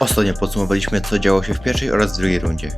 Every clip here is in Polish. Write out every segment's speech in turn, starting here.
Ostatnio podsumowaliśmy co działo się w pierwszej oraz drugiej rundzie.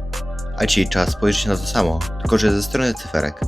A dzisiaj czas spojrzeć na to samo, tylko że ze strony cyferek.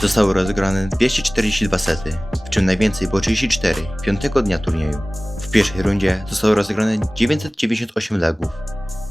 Zostały rozegrane 242 sety, w czym najwięcej było 34, piątego dnia turnieju. W pierwszej rundzie zostało rozegrane 998 legów,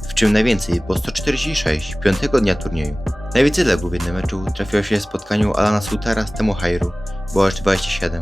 w czym najwięcej było 146, piątego dnia turnieju. Najwięcej legów w jednym meczu trafiło się w spotkaniu Alana Sutera z Temu Hairu, było aż 27,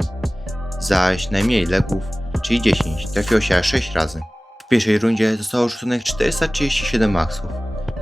zaś najmniej legów, czyli 10, trafiło się aż 6 razy. Pierwszej rundzie zostało rzuconych 437 maksów,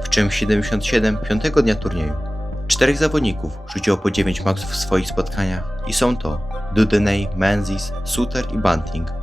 w czym 77 piątego dnia turnieju. Czterech zawodników rzuciło po 9 maksów w swoich spotkaniach i są to Dudeney, Menzies, Suter i Bunting.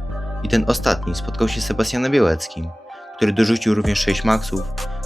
I ten ostatni spotkał się z Sebastianem Białeckim, który dorzucił również 6 maksów,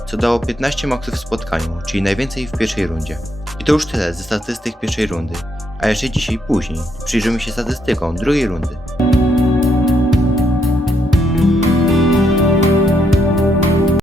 co dało 15 maksów w spotkaniu, czyli najwięcej w pierwszej rundzie. I to już tyle ze statystyk pierwszej rundy, a jeszcze dzisiaj później przyjrzymy się statystykom drugiej rundy.